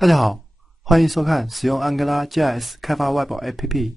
大家好，欢迎收看使用安哥拉 JS 开发外包 APP。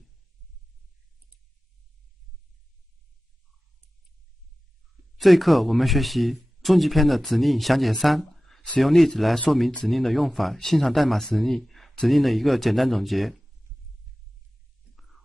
这一课我们学习终极篇的指令详解三，使用例子来说明指令的用法，欣赏代码实例指令的一个简单总结。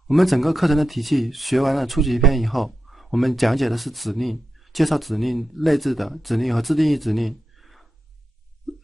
我们整个课程的体系学完了初级篇以后，我们讲解的是指令，介绍指令内置的指令和自定义指令。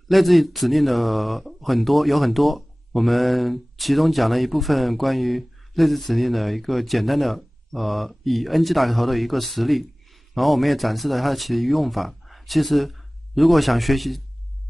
内置指令的很多有很多，我们其中讲了一部分关于内置指令的一个简单的呃以 ng 打头的一个实例，然后我们也展示了它的其用法。其实如果想学习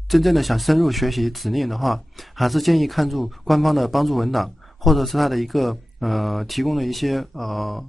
真正的想深入学习指令的话，还是建议看住官方的帮助文档，或者是它的一个呃提供的一些呃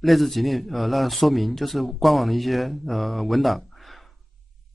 内置指令呃那说明，就是官网的一些呃文档，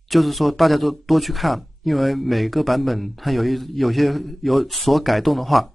就是说大家都多去看。因为每个版本它有一有些有所改动的话，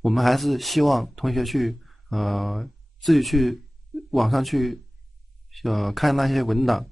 我们还是希望同学去呃自己去网上去呃看那些文档，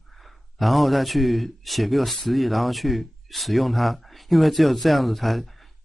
然后再去写个实例，然后去使用它。因为只有这样子才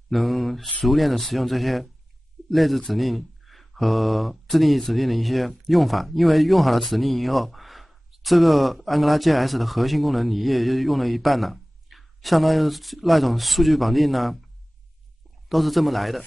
能熟练的使用这些内置指令和自定义指令的一些用法。因为用好了指令以后，这个安哥拉 JS 的核心功能你也就用了一半了。像那那种数据绑定呢，都是这么来的。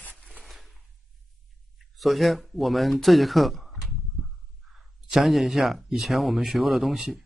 首先，我们这节课讲解一下以前我们学过的东西。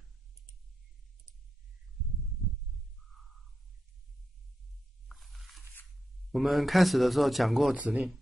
我们开始的时候讲过指令，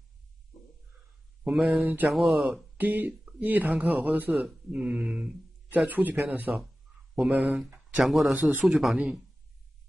我们讲过第一一堂课，或者是嗯，在初级篇的时候，我们讲过的是数据绑定。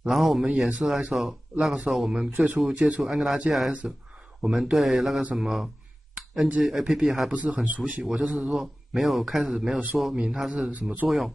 然后我们演示那时候，那个时候我们最初接触安哥拉 JS，我们对那个什么 ng app 还不是很熟悉，我就是说没有开始没有说明它是什么作用，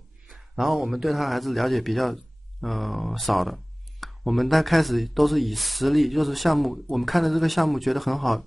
然后我们对它还是了解比较嗯少的，我们在开始都是以实例，就是项目，我们看到这个项目觉得很好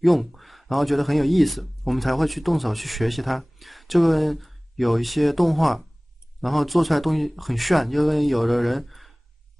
用，然后觉得很有意思，我们才会去动手去学习它，就跟有一些动画，然后做出来东西很炫，就跟有的人。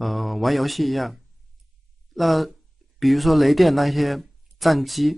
嗯，玩游戏一样。那比如说雷电那些战机，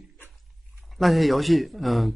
那些游戏，嗯，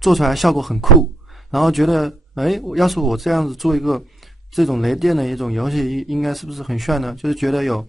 做出来效果很酷。然后觉得，哎，要是我这样子做一个这种雷电的一种游戏，应该是不是很炫呢？就是觉得有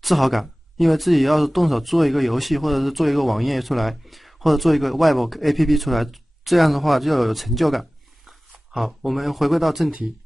自豪感，因为自己要是动手做一个游戏，或者是做一个网页出来，或者做一个 Web APP 出来，这样的话就有成就感。好，我们回归到正题。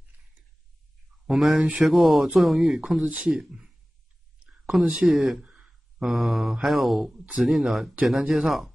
我们学过作用域、控制器、控制器，嗯，还有指令的简单介绍。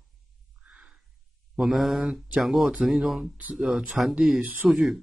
我们讲过指令中指呃传递数据，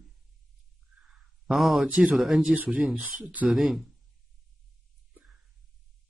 然后基础的 ng 属性指令，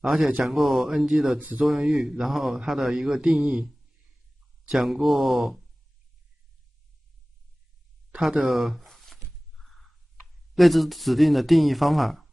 而且讲过 ng 的子作用域，然后它的一个定义，讲过它的。内置指令的定义方法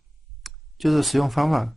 就是使用方法，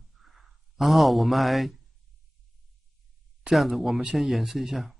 然后我们还这样子，我们先演示一下。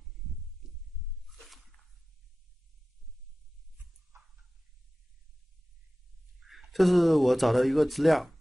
这是我找的一个资料，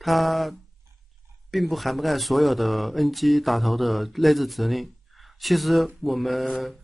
它并不涵盖所有的 ng 打头的内置指令。其实我们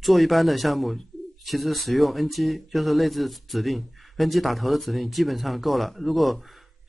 做一般的项目，其实使用 ng 就是内置指令。Ng 打头的指令基本上够了。如果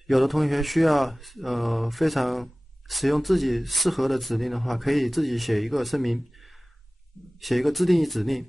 有的同学需要呃非常使用自己适合的指令的话，可以自己写一个声明，写一个自定义指令。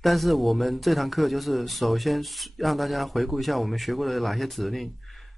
但是我们这堂课就是首先让大家回顾一下我们学过的哪些指令，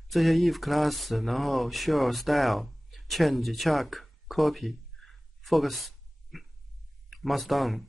这些 if class，然后 show style change check copy focus mouse down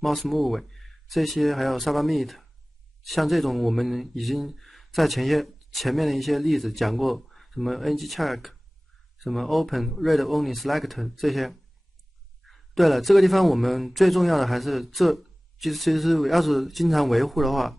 mouse move 这些还有 submit。像这种，我们已经在前些前面的一些例子讲过，什么 ng check，什么 open read only select 这些。对了，这个地方我们最重要的还是这，其实其实要是经常维护的话，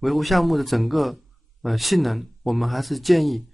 维护项目的整个呃性能，我们还是建议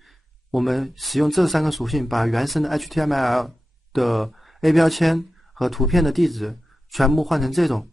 我们使用这三个属性，把原生的 HTML 的 A 标签和图片的地址全部换成这种，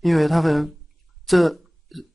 因为它们这。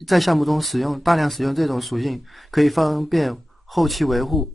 在项目中使用大量使用这种属性，可以方便后期维护。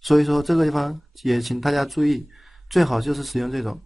所以说这个地方也请大家注意，最好就是使用这种。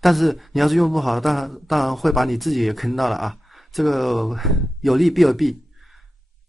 但是你要是用不好，当然当然会把你自己也坑到了啊！这个 有利必有弊，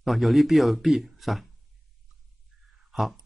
哦，有利必有弊，是吧？好，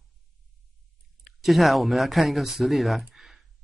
接下来我们来看一个实例来，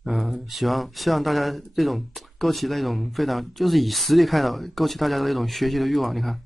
嗯，希望希望大家这种勾起那种非常就是以实例开头，勾起大家的那种学习的欲望。你看，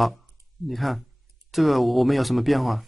好，你看这个我们有什么变化？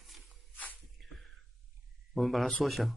我们把它缩小，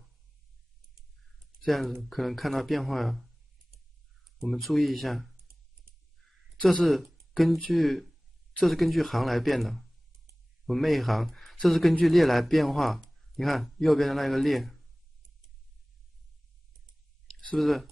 这样子可能看到变化了。我们注意一下，这是根据这是根据行来变的，我们每一行，这是根据列来变化。你看右边的那个列，是不是？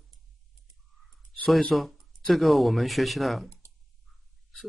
所以说这个我们学习的，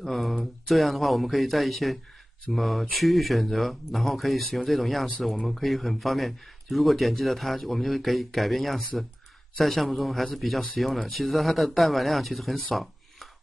嗯，这样的话，我们可以在一些什么区域选择，然后可以使用这种样式，我们可以很方便。如果点击了它，我们就可以改变样式。在项目中还是比较实用的。其实它的代码量其实很少。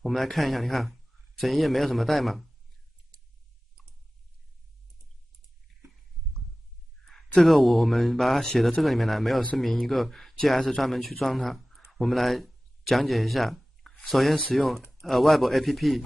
我们来看一下，你看整页没有什么代码。这个我们把它写到这个里面来，没有声明一个 JS 专门去装它。我们来讲解一下。首先使用呃 Web APP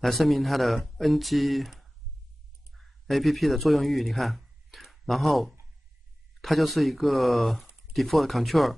来声明它的 ng APP 的作用域，你看，然后它就是一个 default control。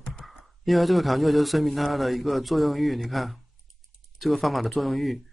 因为这个 control 就是声明它的一个作用域，你看这个方法的作用域。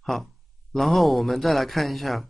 好，然后我们再来看一下，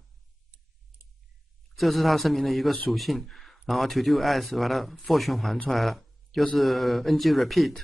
这是它声明的一个属性，然后 to do as 把它 for 循环出来了，就是 ng repeat。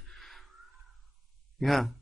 你看，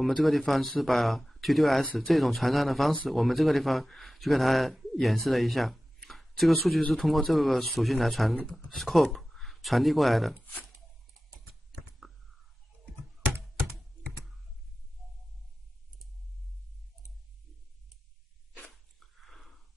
我们这个地方是把 QoS 这种传上的方式，我们这个地方就给它演示了一下，这个数据是通过这个属性来传 scope。传递过来的，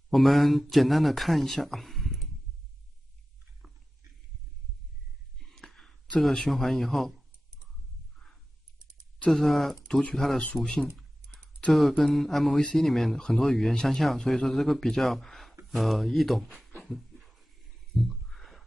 我们简单的看一下，这个循环以后，这是它读取它的属性，这个跟 MVC 里面很多语言相像，所以说这个比较呃易懂。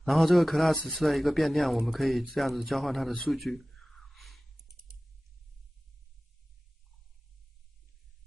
然后这个 class 是了一个变量，我们可以这样子交换它的数据。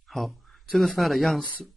好，这个是它的样式。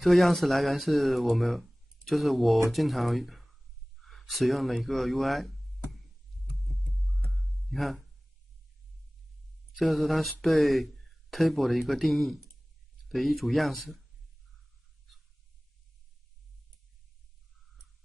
这个样式来源是我们，就是我经常使用的一个 UI。你看，这个是它是对 table 的一个定义的一组样式。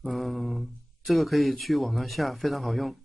嗯，这个可以去网上下，非常好用。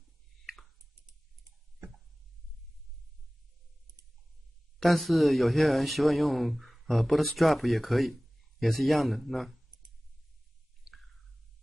但是有些人习惯用呃 Bootstrap 也可以，也是一样的。那，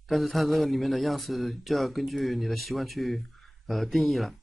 但是它这个里面的样式就要根据你的习惯去呃定义了。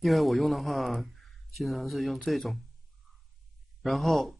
因为我用的话，经常是用这种，然后。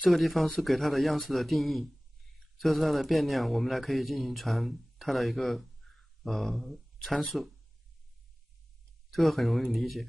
这个地方是给它的样式的定义，这是它的变量，我们来可以进行传它的一个呃参数，这个很容易理解。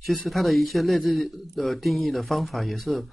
其实它的一些内置的定义的方法也是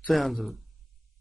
这样子，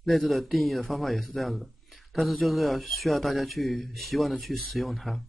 内置的定义的方法也是这样子的，但是就是要需要大家去习惯的去使用它。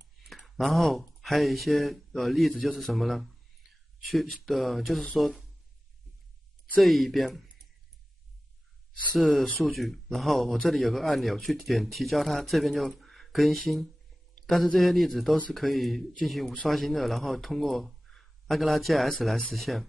然后还有一些呃例子就是什么呢？去的就是说这一边。是数据，然后我这里有个按钮，去点提交它，这边就更新。但是这些例子都是可以进行无刷新的，然后通过 Angular JS 来实现。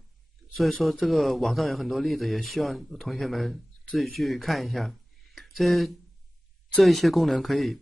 所以说这个网上有很多例子，也希望同学们自己去看一下。这些这一些功能可以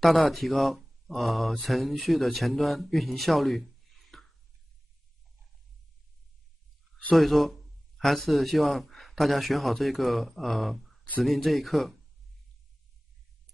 大大提高呃程序的前端运行效率。所以说还是希望。大家学好这个呃指令这一课，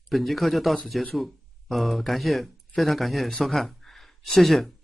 本节课就到此结束。呃，感谢，非常感谢收看，谢谢。